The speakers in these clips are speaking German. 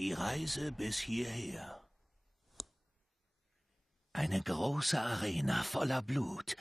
Die Reise bis hierher. Eine große Arena voller Blut,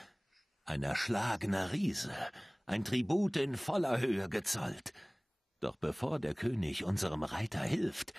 ein erschlagener Riese, ein Tribut in voller Höhe gezollt. Doch bevor der König unserem Reiter hilft,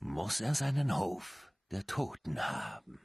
muss er seinen Hof der Toten haben.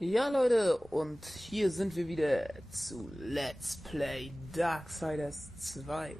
Ja, Leute, und hier sind wir wieder zu Let's Play Darksiders 2.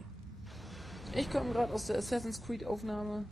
Ich komme gerade aus der Assassin's Creed Aufnahme.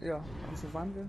Ja, also waren wir.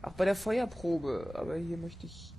Ach, bei der Feuerprobe, aber hier möchte ich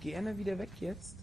gerne wieder weg jetzt.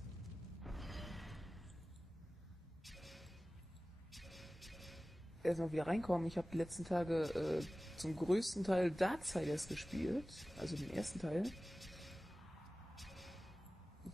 Erstmal wieder reinkommen. Ich habe die letzten Tage äh, zum größten Teil Darksiders gespielt, also den ersten Teil.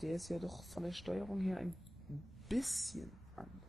Der ist ja doch von der Steuerung her ein bisschen anders.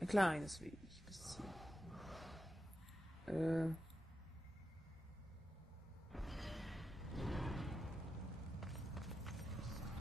Ein kleines wenig, bisschen. Äh.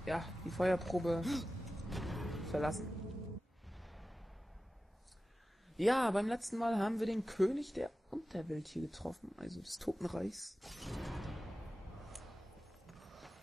Ja, die Feuerprobe verlassen. Ja, beim letzten Mal haben wir den König der Unterwelt hier getroffen, also des Totenreichs.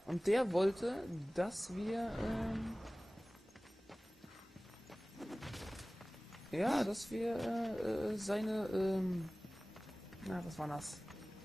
Und der wollte, dass wir, ähm, ja, dass wir äh, äh, seine, ähm, na, was war das?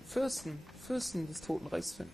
Fürsten, Fürsten des Totenreichs finden.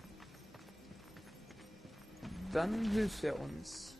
Dann hilft er uns.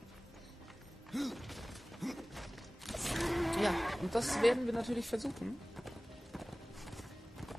Ja, und das werden wir natürlich versuchen.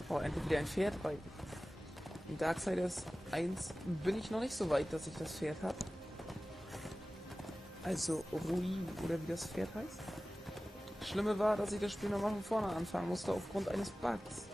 Oh, endlich wieder ein Pferd reiten. In Darksiders 1 bin ich noch nicht so weit, dass ich das Pferd habe. Also Ruin oder wie das Pferd heißt. Schlimme war, dass ich das Spiel nochmal von vorne anfangen musste aufgrund eines Bugs.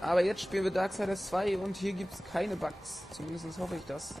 Aber jetzt spielen wir Darksiders 2 und hier gibt es keine Bugs. Zumindest hoffe ich das.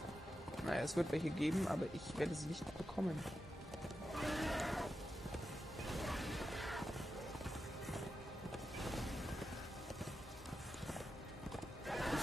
Naja, es wird welche geben, aber ich werde sie nicht bekommen.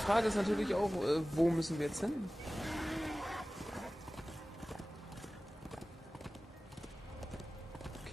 Frage ist natürlich auch, äh, wo müssen wir jetzt hin?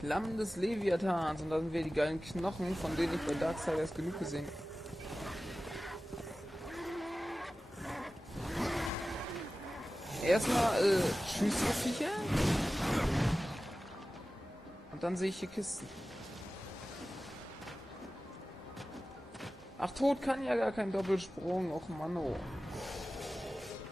Klamm des Leviathans und da sind wir die geilen Knochen, von denen ich bei Darksiders genug gesehen Erstmal äh, tschüss ihr Viecher. Und dann sehe ich hier Kisten. Ach, tot kann ja gar kein Doppelsprung. Och, Manno.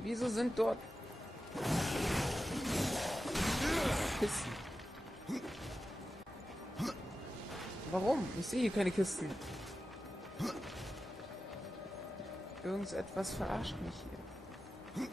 Wieso sind dort Kisten? Warum? Ich sehe hier keine Kisten. Irgendetwas verarscht mich hier.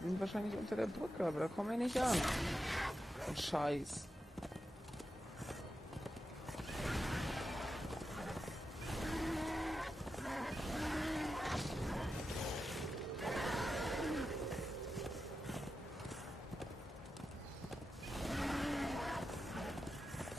Wir sind wahrscheinlich unter der Brücke, aber da kommen wir nicht an. Scheiß.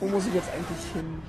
Muss ich jetzt eigentlich hin?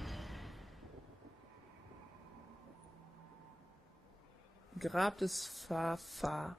Grab des Fa Fa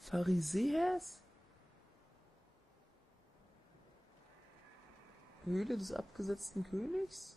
Pharisäers? Höhle des abgesetzten Königs?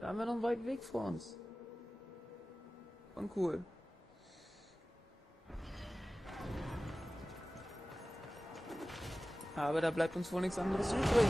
Da haben wir noch einen weiten Weg vor uns. Und cool. Aber da bleibt uns wohl nichts anderes übrig.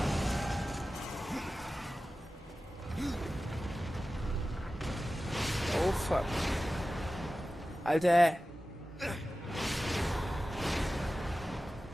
Oh fuck. Alter.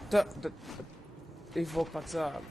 Da, da, ich wollte was sagen.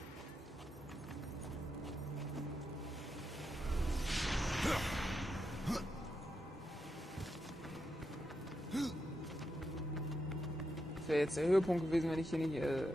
Das wäre jetzt der Höhepunkt gewesen, wenn ich hier nicht äh,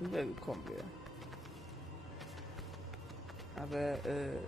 rübergekommen wäre. Aber äh,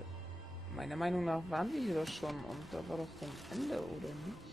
meiner Meinung nach waren wir hier doch schon und da war doch dann Ende, oder nicht?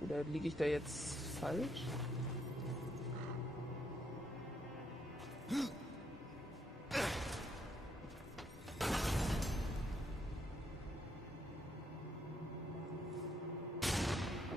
Oder liege ich da jetzt falsch?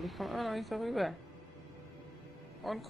Und ich komme immer noch nicht darüber. Und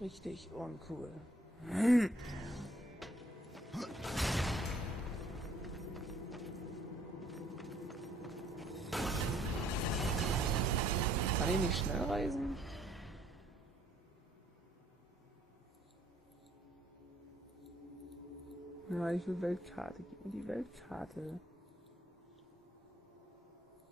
Richtig uncool. Kann ich nicht schnell reisen? Ja, ich will Weltkarte. Gib mir die Weltkarte.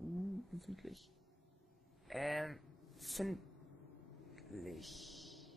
Uh, empfindlich. Ähm, empfindlich.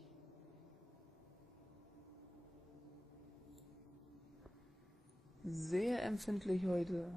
Sehr empfindlich heute.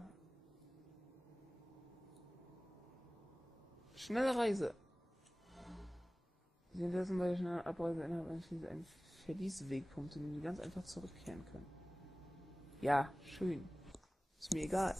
Schnelle Reise. Sie hinterlassen bei der schnellen Abreise innerhalb eines Flieges einen Verlieswegpunkt, in den Sie ganz einfach zurückkehren können. Ja, schön. Ist mir egal.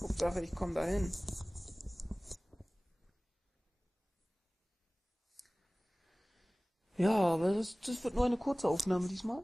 Hauptsache, ich komme dahin. Ja, aber das, das wird nur eine kurze Aufnahme diesmal.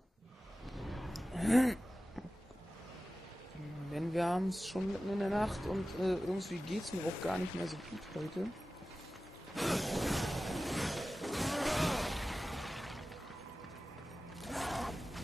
Denn wir haben es schon mitten in der Nacht und äh, irgendwie geht's mir auch gar nicht mehr so gut heute.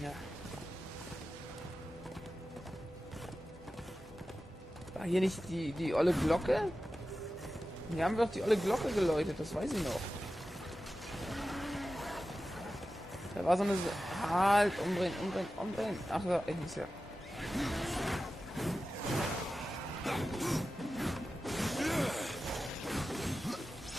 Ja. War hier nicht die, die olle Glocke? Hier haben wir doch die olle Glocke geläutet, das weiß ich noch. Da war so eine... Halt, umdrehen, umdrehen, umdrehen. Ach ja, ich muss ja.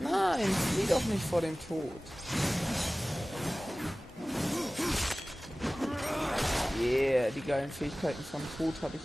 Nein, flieh doch nicht vor dem Tod. Yeah, die geilen Fähigkeiten von Tod habe ich.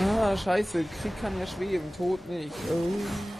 Ah, scheiße, Krieg kann ja schweben, Tod nicht. Oh.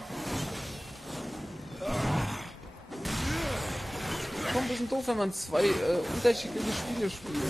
Bisschen doof, wenn man zwei äh, unterschiedliche Spiele spielt.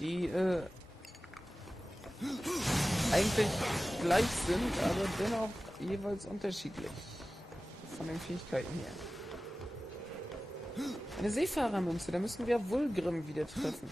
Die äh, eigentlich gleich sind, aber dennoch jeweils unterschiedlich. Von den Fähigkeiten her. Eine Seefahrermünze, da müssen wir Wulgrim wieder treffen.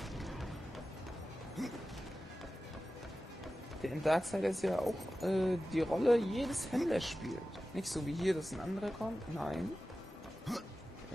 Der in Darksiders ja auch äh, die Rolle jedes Händlers spielt. Nicht so wie hier, dass ein anderer kommt. Nein.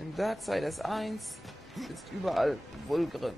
In Darksiders 1 ist überall Wulgrim.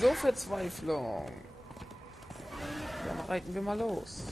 So Verzweiflung. Dann reiten wir mal los.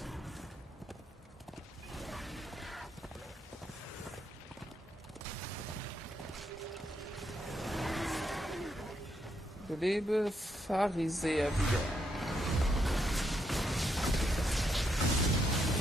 Belebe Pharisäer wieder.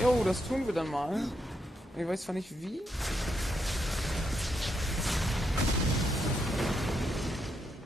Jo, das tun wir dann mal. Ich weiß zwar nicht wie.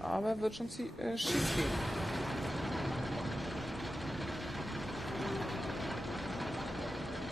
Aber wird schon äh, schief gehen.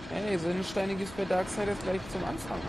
Hey, Sonnensteine gibt's bei Darksiders gleich zum Anfang.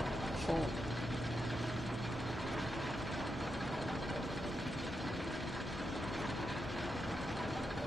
Schon.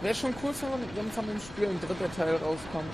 Wäre schon cool, wenn, wenn von dem Spiel ein dritter Teil rauskommt.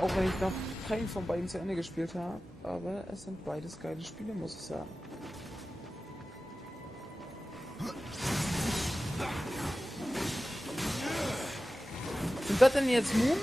Auch wenn ich noch keinen von beiden zu Ende gespielt habe. Aber es sind beides geile Spiele, muss ich sagen. Sind das denn jetzt Mumien?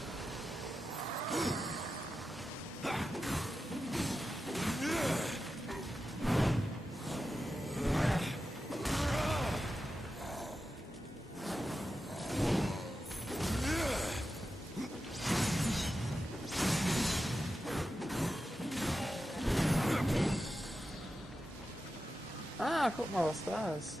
Ah, guck mal, was da ist.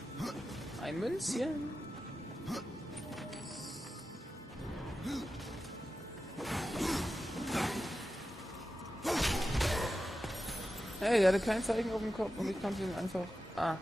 Ein Münzchen. Hey, der hatte kein Zeichen auf dem Kopf und ich konnte ihn einfach... Ah.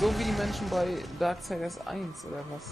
So wie die Menschen bei Darksiders 1 oder was?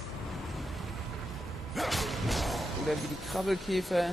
Oder wie die Krabbelkäfer.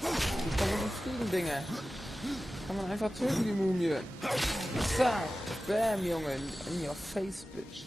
Die kommen Frieden-Dinge. Kann man einfach töten, die Mumie. Zack. Bam, Junge. In your face, bitch.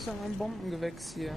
Ist denn mein Bombengewächs hier?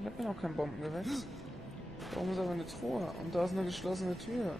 Ich hab noch kein Bombengewächs. Warum ist aber eine Truhe? Und da ist eine geschlossene Tür.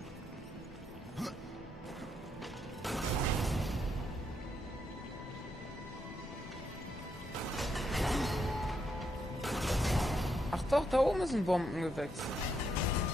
Ach doch, da oben ist ein Bombengewächs.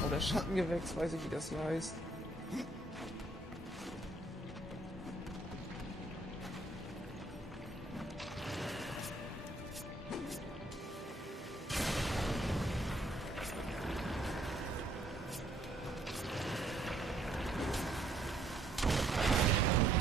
Oder Schattengewächs, weiß ich wie das hier heißt.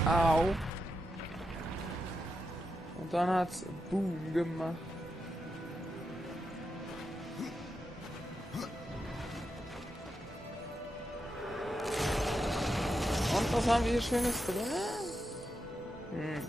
Au. Und dann hat's Boom gemacht. Was haben wir hier Schönes drin? Hm.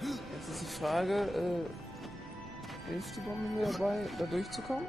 Jetzt ist die Frage, äh, hilft die Bombe mir dabei, da durchzukommen?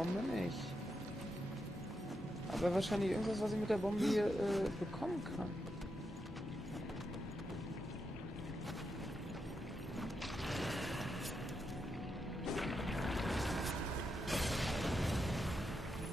Bombe nicht. Aber wahrscheinlich irgendwas, was ich mit der Bombe hier äh, bekommen kann.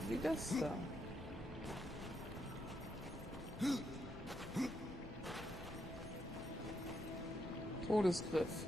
Wie das da. Todesgriff.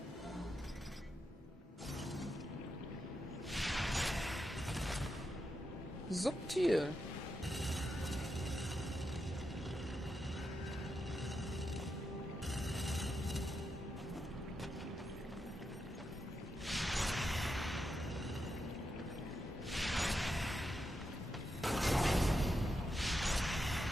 Subtil.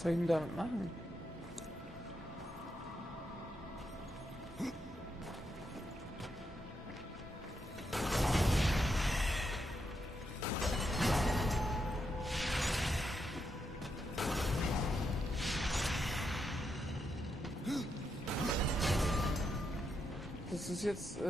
Was soll ich denn damit machen? Das ist jetzt, äh,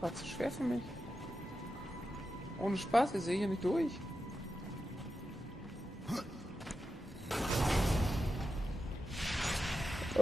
war zu schwer für mich. Ohne Spaß, ich sehe hier nicht durch.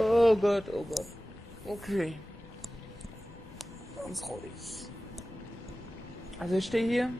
Oh Gott, oh Gott. Okay. Ganz ruhig. Also ich stehe hier.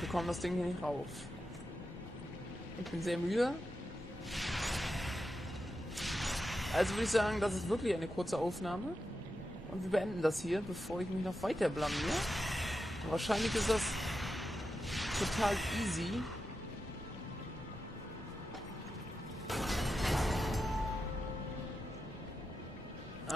Wir bekommen das Ding hier nicht rauf. Ich bin sehr müde. Also würde ich sagen, das ist wirklich eine kurze Aufnahme. Und wir beenden das hier, bevor ich mich noch weiter blamier. Wahrscheinlich ist das total easy.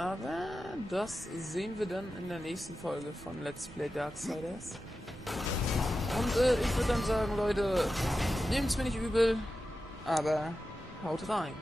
Aber das sehen wir dann in der nächsten Folge von Let's Play Darksiders. Und äh, ich würde dann sagen, Leute, nehmt's mir nicht übel, aber haut rein.